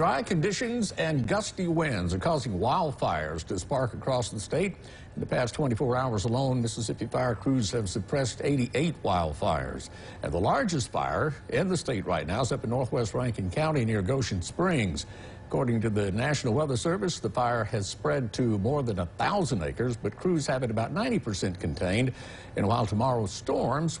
Dry conditions and gusty winds are causing wildfires to spark across the state. In the past 24 hours alone, Mississippi fire crews have suppressed 88 wildfires. And the largest fire in the state right now is up in northwest Rankin County near Goshen Springs. According to the National Weather Service, the fire has spread to more than 1,000 acres, but crews have it about 90% contained. And while tomorrow's storms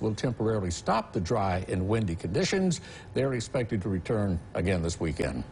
will temporarily stop the dry and windy conditions, they're expected to return again this weekend.